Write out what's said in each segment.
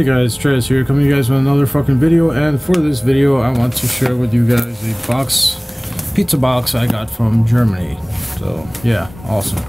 Hey guys, Trez here, coming to you guys with another fucking video, and for this video, I want to share with you guys a box, pizza box I got from Germany. So, yeah, awesome.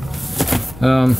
Um,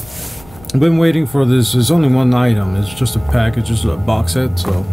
I've been waiting for this, there's only one item, it's just a package, just a box set, so,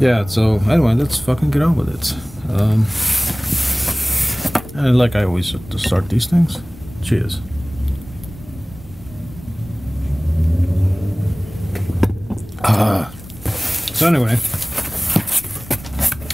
yeah, so, anyway, let's fucking get on with it. Um, and like I always to start these things, cheers. Ah. So anyway,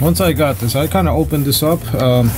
once I got this, I kind of opened this up, um,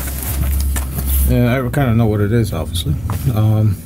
and I kind of know what it is, obviously. Um,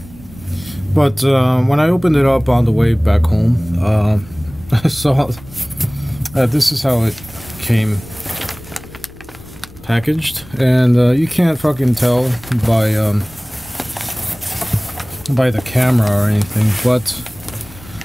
but uh, when I opened it up on the way back home, um, I saw uh, this is how it came packaged, and uh, you can't fucking tell by um, by the camera or anything, but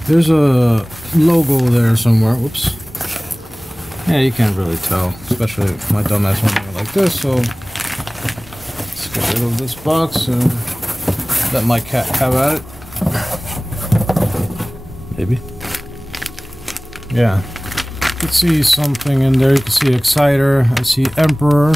there's a logo there somewhere. Whoops. Yeah, you can't really tell, especially if my dumbass went like this. So let's get rid of this box and let my cat have at it. Maybe. Yeah. You can see something in there. You can see Exciter. I see Emperor.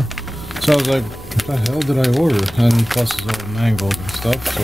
So I was like, what the hell did I order? And plus it's all mangled and stuff. So,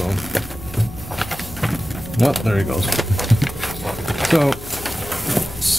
oh, there he goes. so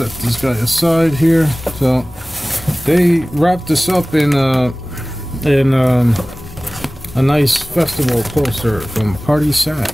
set this guy aside here. So they wrapped this up in a in um, a nice festival poster from PartySan.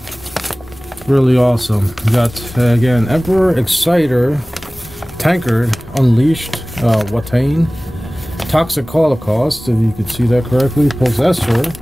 Really awesome. We got uh, again Emperor Exciter, Tankard Unleashed, uh, Watain, Toxic Holocaust. If you could see that correctly, Possessor.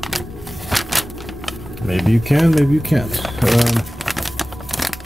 Maybe you can, maybe you can't. Um,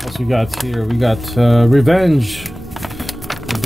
what we got here? We got uh, Revenge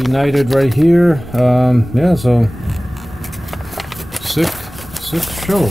United right here. Um, yeah, so sick, sick show.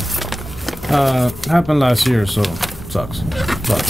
Uh, happened last year, so sucks. But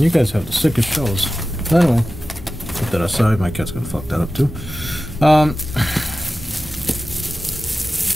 you guys have the sickest shows. Anyway, put that aside. My cat's gonna fuck that up too. Um,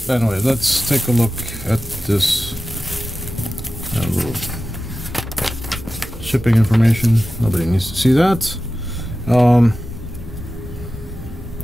anyway, let's take a look at this uh, little shipping information. Nobody needs to see that. Um,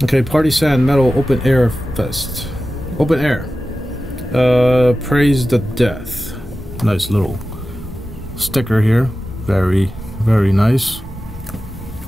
okay, PartySan Metal Open Air Fest. Open Air. Uh, Praise the Death. Nice little sticker here. Very, very nice.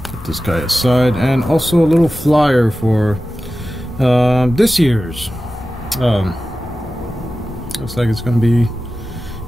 Put this guy aside. And also a little flyer for uh, this year's. Um, looks like it's going to be,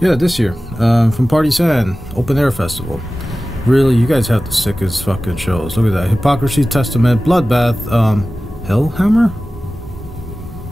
yeah, this year. Uh, from PartySan Open Air Festival. Really, you guys have the sickest fucking shows. Look at that. Hypocrisy, Testament, Bloodbath, um, Hellhammer?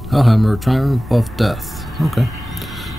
Hellhammer, Triumph of Death. Okay.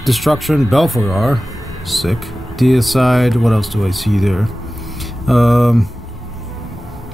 Destruction, Belphegor. Sick. Deicide, what else do I see there? Um,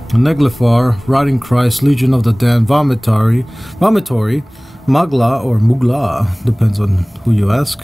Naglfar, Rotting Christ, Legion of the Damned, Vomitory, Vomitory, Magla or Mugla, depends on who you ask.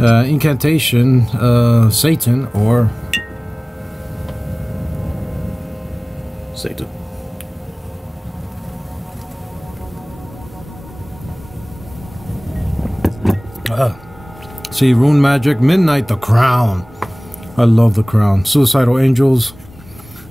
Uh, incantation, uh, Satan, or Satan. Ah. See, Runemagick, Midnight, The Crown. I love The Crown. Suicidal Angels.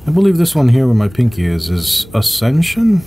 I believe this one here where my pinky is, is Ascension?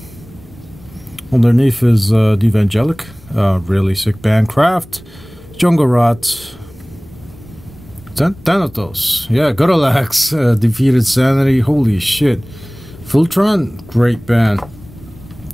Underneath is uh, The Evangelic. Uh, really sick band. Craft. Jungarat. Thanatos. Yeah, Godalax. Uh, defeated Sanity. Holy shit. Filtron, great band.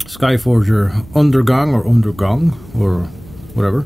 Skyforger, Undergang or Undergang or whatever,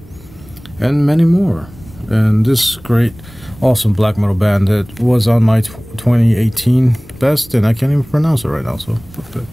and many more. And this great, awesome black metal band that was on my 2018 best, and I can't even pronounce it right now, so that.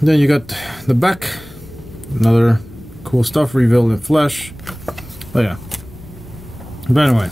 Then you got the back, another cool stuff Revel in Flesh. Oh yeah. But anyway,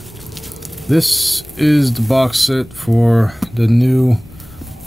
this is the box set for the new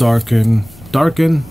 darken, darken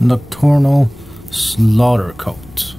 nocturnal Slaughtercult.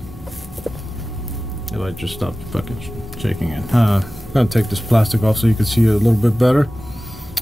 If I just stop fucking shaking it. Uh, I'm gonna take this plastic off so you can see it a little bit better.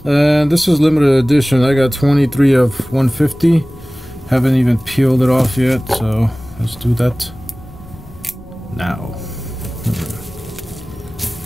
And this is limited edition. I got 23 of 150. Haven't even peeled it off yet, so let's do that now.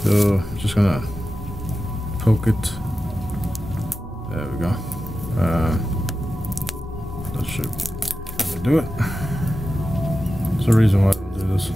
So I'm just gonna poke it. There we go. Uh, should do it. There's a reason why I don't do this.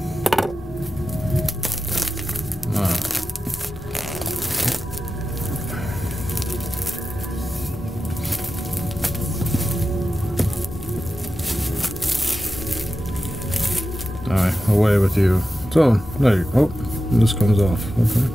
Alright, away with you. So, there you go. Oh, this comes off. Okay.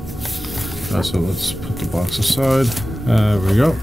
Alright, so let's put the box aside. There we go.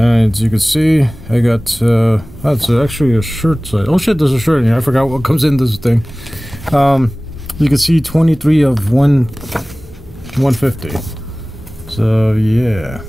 As you can see, I got, uh, that's actually a shirt side. Oh shit, there's a shirt in here. I forgot what comes in this thing. Um, you can see 23 of 1, 150. So, yeah.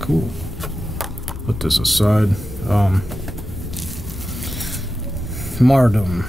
Cool. Put this aside. Um, Mardom.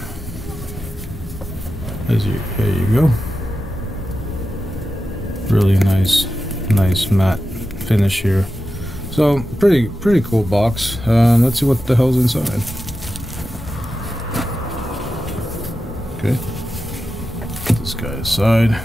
As you, there you go. Really nice, nice matte finish here. So pretty pretty cool box. Um, let's see what the hell's inside. Okay. Put this guy aside.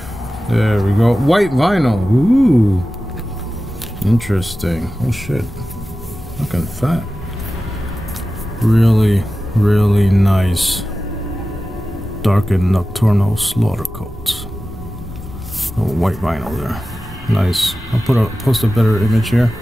There we go. White vinyl. Ooh. Interesting. Oh shit. Looking fat. Really, really nice. Dark and nocturnal Slaughtercult. Oh, white vinyl there. Nice. I'll put a post a better image here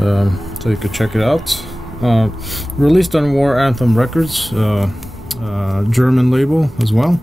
um, so you could check it out. Uh, released on War Anthem Records, uh, uh, German label as well.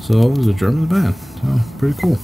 So it was a German band. So pretty cool.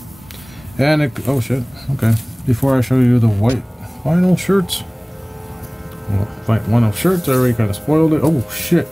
And it, oh shit, okay. Before I show you the white vinyl shirts, well, white vinyl shirts, I already kind of spoiled it. Oh shit,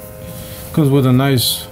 comes with a nice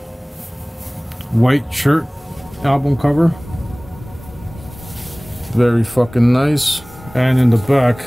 white shirt album cover. Very fucking nice. And in the back,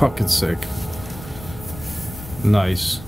fucking sick. Nice.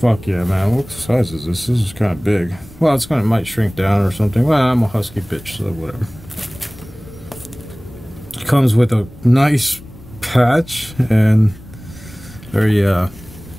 Fuck yeah, man. What size is this? This is kind of big. Well, it's gonna might shrink down or something. Well, I'm a husky bitch, so whatever. It comes with a nice patch and very uh,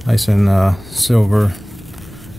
nice and uh, silver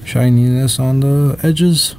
shininess on the edges.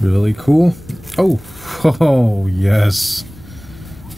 Really cool. Oh, oh yes.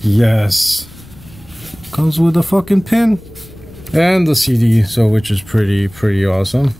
Yes. Comes with a fucking pin. And the CD, so which is pretty, pretty awesome.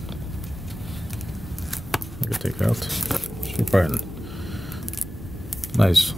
I could take out. Super Nice.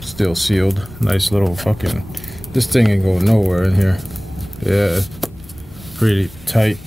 Still sealed. Nice little fucking... This thing ain't going nowhere in here. Yeah. Pretty tight.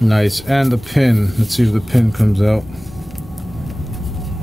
Nice. And the pin. Let's see if the pin comes out.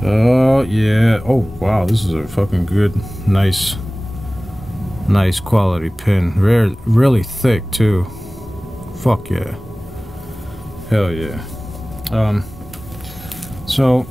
Oh, yeah. Oh, wow. This is a fucking good, nice, nice quality pin. Rare, really thick, too. Fuck yeah. Hell yeah. Um, so,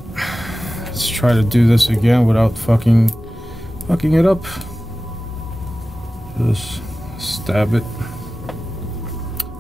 let's try to do this again without fucking, fucking it up. Just stab it.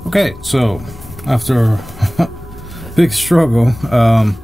Okay, so, after a big struggle, um,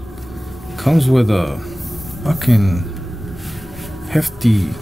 comes with a fucking hefty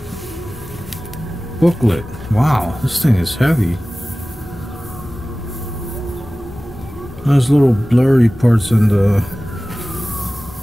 booklet. Wow, this thing is heavy. There's little blurry parts in the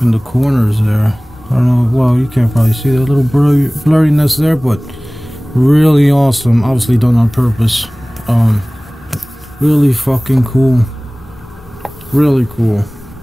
in the corners there. I don't know. Well, you can't probably see that little blurry, blurriness there, but really awesome. Obviously done on purpose. Um, really fucking cool. Really cool.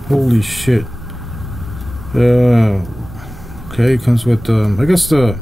Holy shit. Uh, Okay, comes with, um, I guess the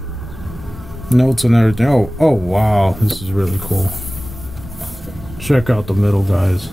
notes and everything. Oh, oh wow, this is really cool. Check out the middle, guys.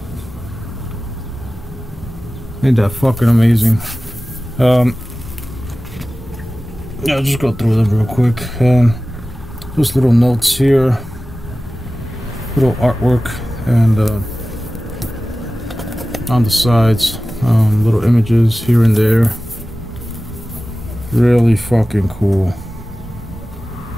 Ain't that fucking amazing? Um, yeah, I'll just go through them real quick. Um, just little notes here, little artwork, and uh, on the sides, um, little images here and there. Really fucking cool.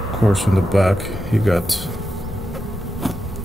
Of course, in the back, you got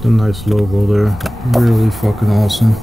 the nice logo there. Really fucking awesome.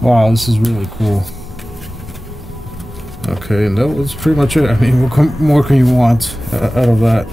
Wow, this is really cool. Okay, and that was pretty much it. I mean, what more can you want out of that?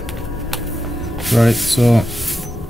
Right, so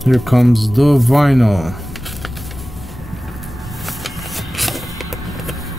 here comes the vinyl.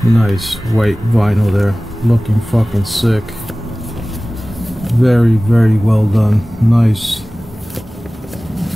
Nice white vinyl there looking fucking sick. Very, very well done. Nice.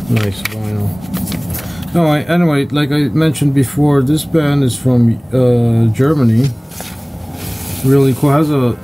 Nice vinyl. No, I, anyway, like I mentioned before, this band is from uh, Germany. Really cool. Has a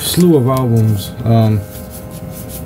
slew of albums. Um,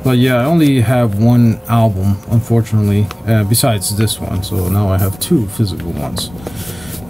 but yeah, I only have one album, unfortunately, uh, besides this one. So now I have two physical ones.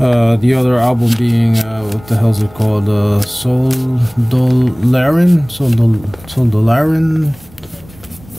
Uh, the other album being, uh, what the hell is it called? Uh, Sol Dolarin? Sol, Dol Sol Dolarin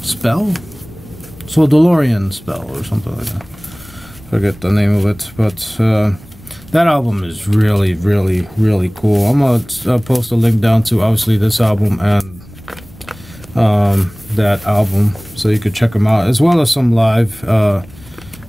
Spell? Sol Dolorian Spell or something like that. Forget the name of it, but uh, that album is really, really, really cool. I'm gonna uh, post a link down to obviously this album and um, that album so you could check them out as well as some live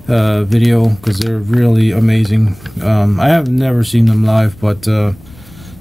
uh, video because they're really amazing. Um, I have never seen them live but uh,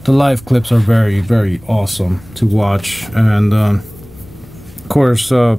the live clips are very very awesome to watch. And um, of course uh,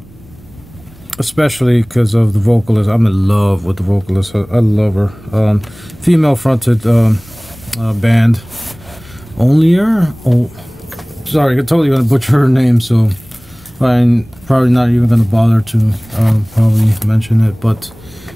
especially because of the vocalist. I'm in love with the vocalist. I, I love her. Um, female fronted um, uh, band. Onielar oh sorry I'm totally gonna butcher her name so I'm probably not even to bother to um, probably mention it, but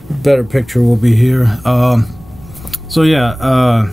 better picture will be here. Um, so yeah, uh,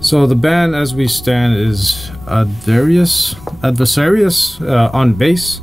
so the band as we stand is Advarius, Adversarius uh, on bass.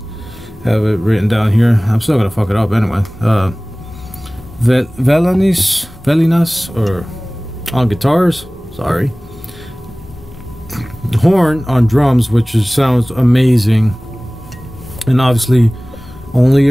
Have it written down here. I'm still gonna fuck it up anyway. Uh, Velinas, Velinas, or on guitars. Sorry. Horn on drums, which is, sounds amazing and obviously only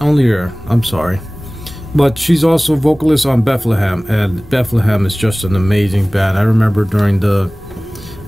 only her. I'm sorry. But she's also vocalist on bethlehem and bethlehem is just an amazing band. I remember during the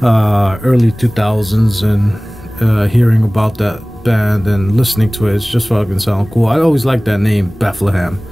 uh, early 2000s and uh, hearing about that band and listening to it. It's just fucking sound cool. I always like that name bethlehem.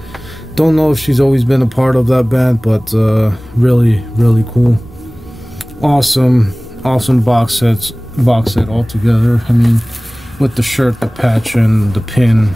Don't know if she's always been a part of that band but uh, really really cool. Awesome awesome box sets box set all together. i mean with the shirt, the patch, and the pin.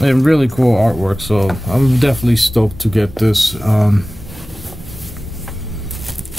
And really cool artwork, so I'm definitely stoked to get this. Um,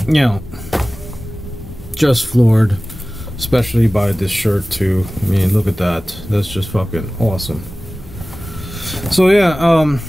you know, just floored, especially by this shirt too. I mean, look at that. That's just fucking awesome. So yeah, um,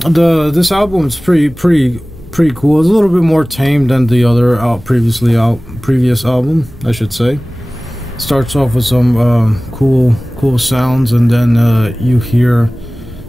the this album is pretty pretty pretty cool. It's a little bit more tame than the other out previously out previous album, I should say starts off with some uh, cool cool sounds and then uh, you hear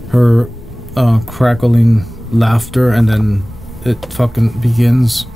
her uh, crackling laughter and then it fucking begins.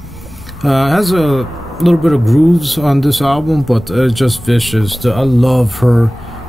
Uh, has a little bit of grooves on this album but it's just vicious. I love her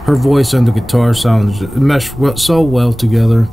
her voice and the guitar sounds mesh so well together.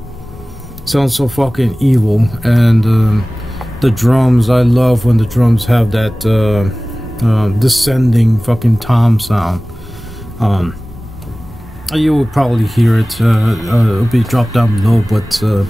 Sounds so fucking evil and um, the drums I love when the drums have that uh, uh, descending fucking tom sound. Um, you will probably hear it. Uh, uh, it'll be dropped down below, but uh,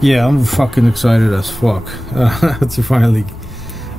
yeah, I'm fucking excited as fuck uh, to finally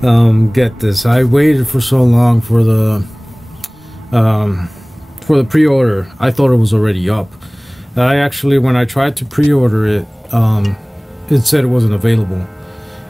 um, get this. I waited for so long for the um, for the pre-order. I thought it was already up. I actually, when I tried to pre-order it, um, it said it wasn't available,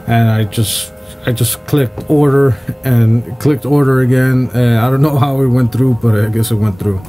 and I just I just clicked order and clicked order again and I don't know how it went through but I guess it went through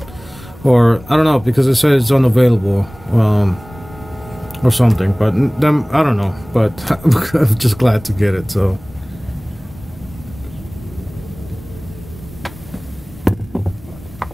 or I don't know because it says it's unavailable um, or something but then I don't know but I'm just glad to get it so.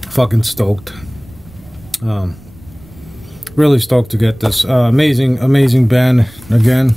Fucking stoked. Um, really stoked to get this. Uh, amazing amazing band again.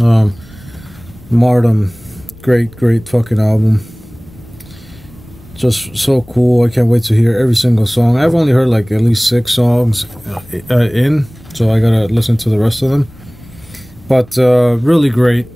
Um, great, great fucking album. Just so cool. I can't wait to hear every single song. I've only heard like at least six songs uh, in, so I gotta listen to the rest of them. But uh, really great.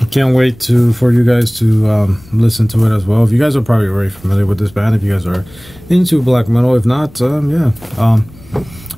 I can't wait to for you guys to um, listen to it as well. If you guys are probably already familiar with this band, if you guys are into black metal, if not, um, yeah. Um,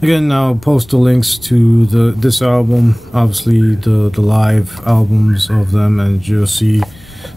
Again, I'll post the links to the this album, obviously the the live albums of them, and you'll see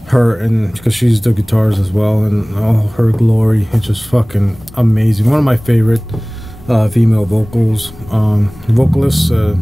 her and because she's the guitars as well, and all her glory. It's just fucking amazing. One of my favorite uh, female vocals, um, vocalists. Uh,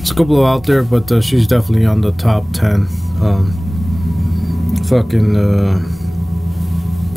it's a couple out there, but uh, she's definitely on the top ten. Um, fucking uh,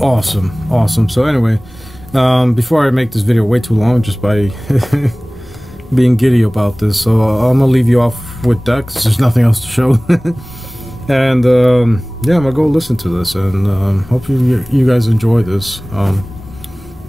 awesome, awesome. So anyway, um, before I make this video way too long, just by being giddy about this, so I'm gonna leave you off with that because there's nothing else to show. and um, yeah, I'm gonna go listen to this, and um, hope you you guys enjoy this. Um,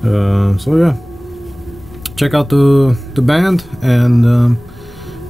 uh, so yeah, check out the the band, and um,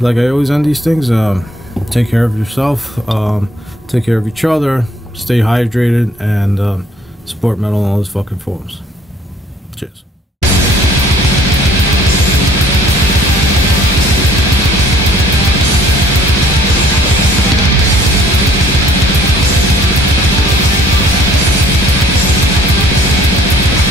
like I always end these things, um, take care of yourself, um, take care of each other, stay hydrated, and um, support metal in all its fucking forms. Cheers.